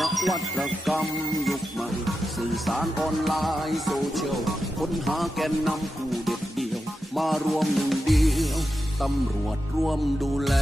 นวัตกรรมยุคใหม่ สื่อสารออนไลน์โซเชียลค้นหาแกนนำผู้เด็ดเดี่ยว มารวมหนึ่งเดียว ตำรวจร่วมดูแล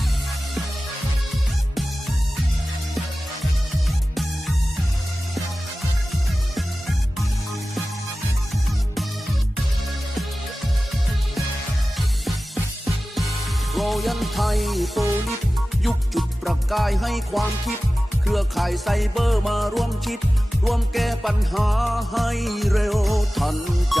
โรยันไทยโปลิสยุคจุดประกายให้ความคิด เครือข่ายไซเบอร์มาร่วมชิด ร่วมแก้ปัญหาให้เร็วทันใจ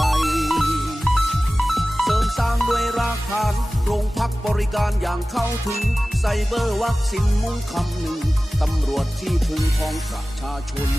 เสริมสร้างด้วยรากฐานโรงพักบริการอย่างเข้าถึง ไซเบอร์วัคซีนมุ่งคำหนึ่ง ตำรวจที่พึงของประชาชน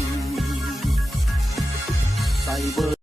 ไซเบอร์